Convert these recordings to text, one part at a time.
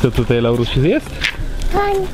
Kto tutaj Laurusiu jest? Koń.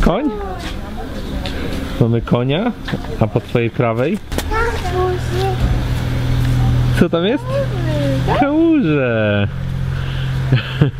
Koń? Mamy konia, a po twojej prawej? Co tam jest? Kałuże!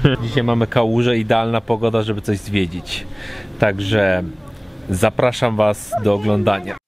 Dzisiaj mamy kałuże, idealna pogoda, żeby coś zwiedzić. Także zapraszam Was do oglądania.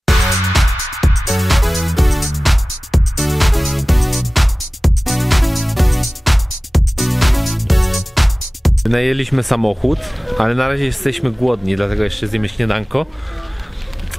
Najęliśmy samochód, ale na razie jesteśmy głodni, dlatego jeszcze zjemy śniadanko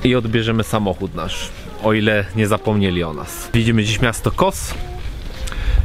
i odbierzemy samochód nasz, o ile nie zapomnieli o nas. Widzimy dziś miasto Kos,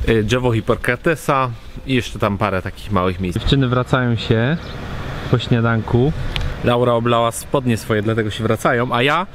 y, drzewo Hippokratesa i jeszcze tam parę takich małych miejsc. Dziewczyny wracają się po śniadanku. Laura oblała spodnie swoje, dlatego się wracają, a ja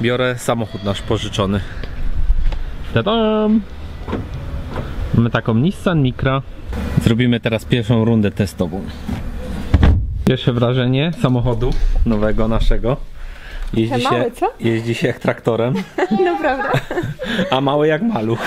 biorę samochód nasz pożyczony. Tadam! Mamy taką Nissan Micra. Zrobimy teraz pierwszą rundę testową. Pierwsze wrażenie samochodu nowego naszego. Jeździ się, mały, co? jeździ się jak traktorem, Naprawdę. a mały jak maluch.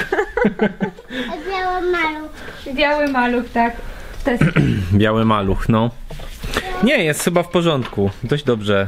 A biało maluch. Biały maluch, tak. To jest Biały maluch, no. Nie, jest chyba w porządku. Dość dobrze.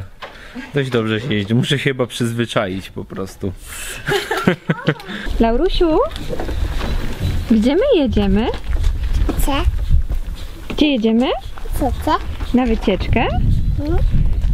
Dość dobrze się jeździ. Muszę się chyba przyzwyczaić po prostu. Laurusiu, gdzie my jedziemy? Co? Gdzie jedziemy? Co? Co? Na wycieczkę?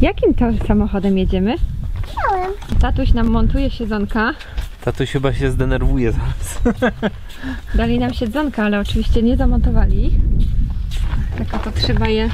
Jakim to samochodem jedziemy? Białym. Tatuś nam montuje siedzonka. Tatuś chyba się zdenerwuje zaraz. Dali nam siedzonka, ale oczywiście nie zamontowali ich. Tylko to trzeba je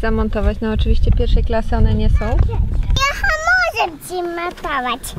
zamontować. No oczywiście pierwszej klasy one nie są. Ja hamulcem ci matować.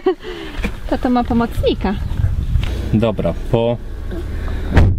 Tato ma pomocnika. Dobra, po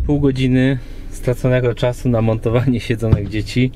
pół godziny straconego czasu na montowanie siedzonek dzieci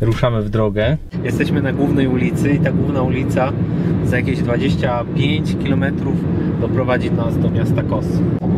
ruszamy w drogę. Jesteśmy na głównej ulicy i ta główna ulica za jakieś 25 km doprowadzi nas do miasta Kos.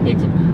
Jedziemy.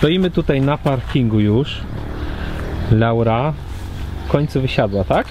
Stoimy tutaj na parkingu już. Laura w końcu wysiadła, tak?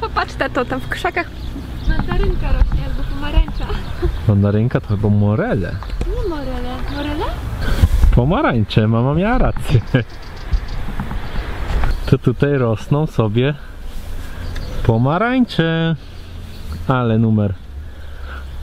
Popatrz tato, tam w krzakach mandarynka rośnie albo pomarańcza. Mandarynka to chyba morele. Nie morele. Morele? Pomarańcze, mama miała rację. To tutaj rosną sobie pomarańcze. Ale numer.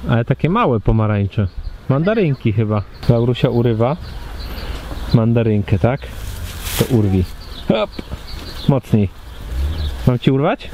Ale takie małe pomarańcze. Mandarynki chyba. Laurusia urywa mandarynkę, tak? To urwi. Hop! Mocniej. Mam ci urwać?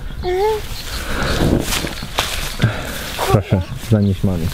Proszę, zanieś mamie.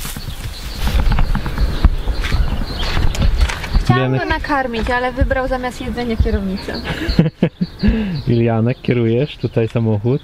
Chciałam Janek. go nakarmić, ale wybrał zamiast jedzenia kierownicę. Ilianek, kierujesz tutaj samochód.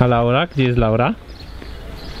A Laura? Gdzie jest Laura?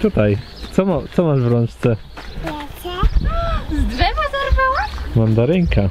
Tutaj. Co, ma, co masz w rączce? Z drzewa zarwałaś? Mandarynka.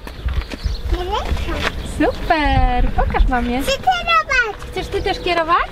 Super! Pokaż mamie. Chcę kierować. Chcesz ty też kierować?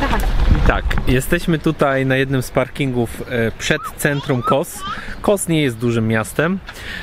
Dawaj. Tak, jesteśmy tutaj na jednym z parkingów e, przed centrum Kos. Kos nie jest dużym miastem.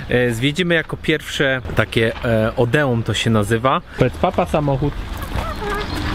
E, Zwiedzimy jako pierwsze takie e, Odeum to się nazywa. Powiedz papa samochód.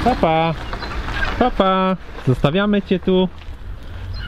Papa. Papa. Zostawiamy cię tu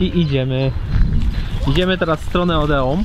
i idziemy. Idziemy teraz w stronę Odeum.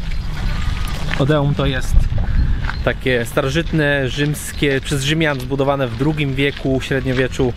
Odeum to jest takie starożytne, rzymskie, przez Rzymian zbudowane w II wieku, średniowieczu.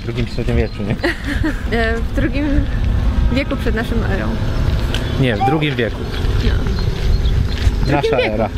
W drugim średniowieczu, nie? E, W drugim wieku przed naszą erą. Nie, w drugim wieku. Nasza wieku. era.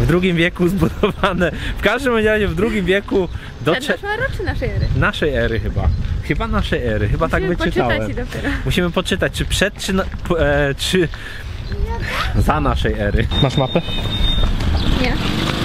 W drugim wieku zbudowane. W każdym razie w drugim wieku do Przed naszą erą czy naszej ery? naszej ery chyba. Chyba naszej ery, chyba tak Musimy wyczytałem. poczytać. Musimy poczytać, czy przed, czy, na, e, czy za naszej ery. Masz mapę? Nie.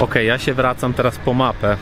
Okej, ja się wracam teraz po mapę.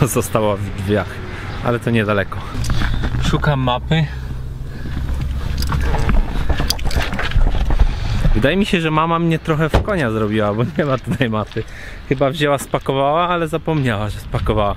Bo została w drzwiach, ale to niedaleko. Szukam mapy. Wydaje mi się, że mama mnie trochę w konia zrobiła, bo nie ma tutaj mapy. Chyba wzięła, spakowała, ale zapomniała, że spakowała.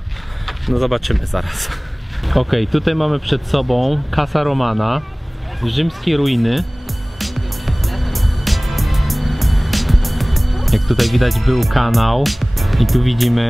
No zobaczymy zaraz. Okej, tutaj mamy przed sobą Casa Romana, rzymskie ruiny. Jak tutaj widać był kanał i tu widzimy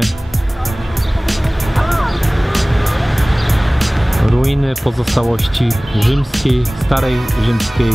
ruiny pozostałości rzymskiej, starej rzymskiej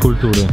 kultury.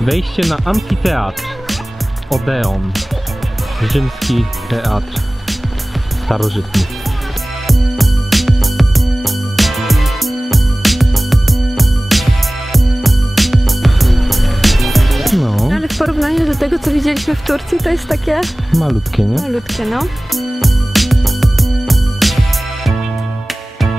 Wejście na amfiteatr Odeon, rzymski teatr starożytny. Do tego, co widzieliśmy w Turcji, to jest takie malutkie, nie? malutkie, no.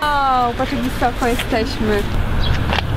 O, patrz jak wysoko jesteśmy.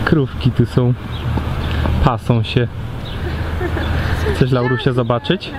Krówki tu są. Pasą się. Chcesz Laurusia zobaczyć?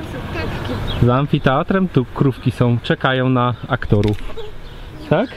Za amfiteatrem tu krówki są, czekają na aktorów. Tak?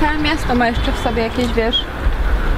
Całe miasto ma jeszcze w sobie jakieś, wiesz,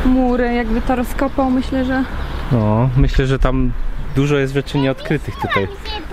mury. Jakby to rozkopał, myślę, że... No, myślę, że tam dużo jest rzeczy nieodkrytych tutaj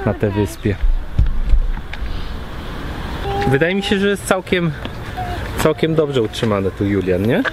na tej wyspie. Wydaje mi się, że jest całkiem całkiem dobrze utrzymane tu Julian, nie?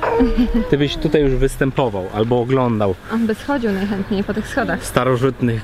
Ty byś tutaj już występował albo oglądał On by schodził najchętniej po tych schodach. starożytnych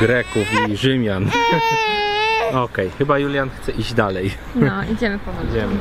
Greków i Rzymian. Okej, chyba Julian chce iść dalej. No, idziemy powoli. Idziemy.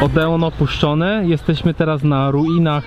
Odeon opuszczone. Jesteśmy teraz na ruinach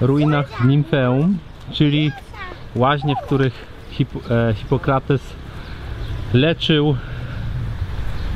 ruinach Nimfeum, czyli łaźnie, w których Hip e, Hipokrates leczył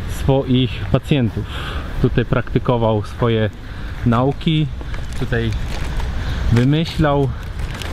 swoich pacjentów. Tutaj praktykował swoje nauki, tutaj wymyślał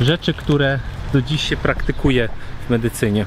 rzeczy, które do dziś się praktykuje w medycynie.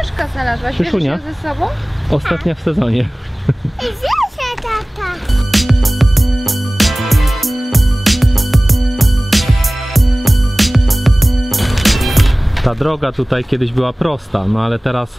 Szyszka znalazłaś, Szyszunia? bierzesz ją ze sobą? Ostatnia w sezonie. Zjeżdżę, tata. Ta droga tutaj kiedyś była prosta, no ale teraz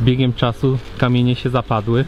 z biegiem czasu kamienie się zapadły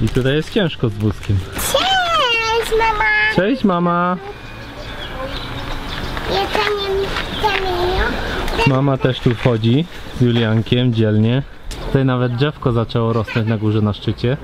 i tutaj jest ciężko z wózkiem. Cześć, mama. Cześć mama! Jedzeniem kamieniu. Mama też tu wchodzi z Juliankiem dzielnie. Tutaj nawet drzewko zaczęło rosnąć na górze na szczycie.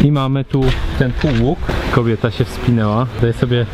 I mamy tu ten półłuk. Kobieta się wspinęła. Tutaj sobie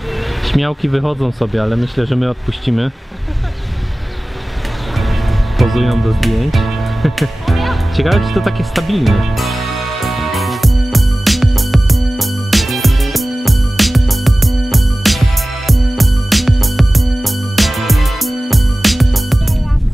śmiałki wychodzą sobie, ale myślę, że my odpuścimy. Pozują do zdjęć. Ciekawe, czy to takie stabilne.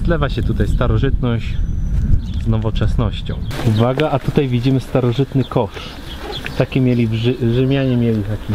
Zlewa się tutaj starożytność z nowoczesnością. Uwaga, a tutaj widzimy starożytny kosz. Takie mieli w Rzy Rzymianie mieli taki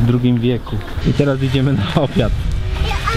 w II wieku. I teraz idziemy na obiad.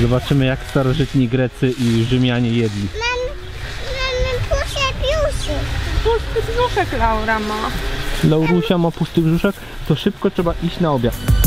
Zobaczymy jak starożytni Grecy i Rzymianie jedli. Mam, piusy. Pusty brzuszek Laura ma. Laurusia ma pusty brzuszek, to szybko trzeba iść na obiad.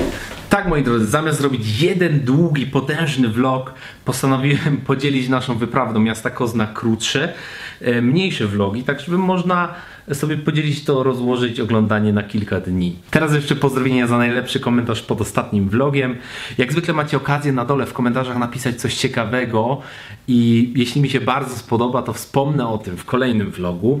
Moi drodzy, zamiast zrobić jeden długi, potężny vlog, postanowiłem podzielić naszą wyprawę do miasta Koz na krótsze, e, mniejsze vlogi, tak żeby można sobie podzielić to, rozłożyć oglądanie na kilka dni. Teraz jeszcze pozdrowienia za najlepszy komentarz pod ostatnim vlogiem. Jak zwykle macie okazję na dole w komentarzach napisać coś ciekawego i jeśli mi się bardzo spodoba, to wspomnę o tym w kolejnym vlogu.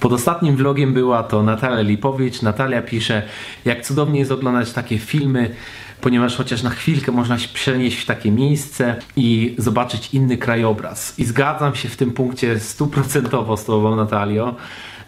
Pod ostatnim vlogiem była to Natalia Lipowicz. Natalia pisze, jak cudownie jest oglądać takie filmy, ponieważ chociaż na chwilkę można się przenieść w takie miejsce i zobaczyć inny krajobraz. I zgadzam się w tym punkcie stuprocentowo z Tobą, Natalio.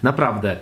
Naprawdę.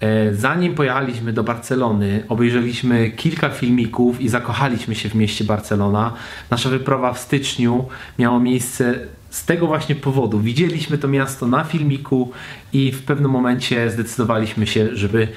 E, Zanim pojechaliśmy do Barcelony, obejrzeliśmy kilka filmików i zakochaliśmy się w mieście Barcelona. Nasza wyprawa w styczniu miała miejsce z tego właśnie powodu. Widzieliśmy to miasto na filmiku i w pewnym momencie zdecydowaliśmy się, żeby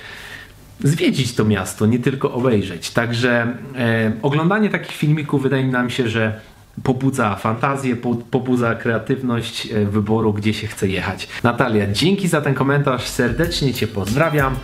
zwiedzić to miasto, nie tylko obejrzeć. Także e, oglądanie takich filmików wydaje nam się, że pobudza fantazję, po- pobudza kreatywność e, wyboru, gdzie się chce jechać. Natalia, dzięki za ten komentarz, serdecznie Cię pozdrawiam.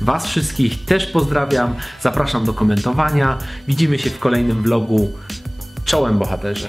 Was wszystkich też pozdrawiam, zapraszam do komentowania. Widzimy się w kolejnym vlogu. Czołem bohaterze.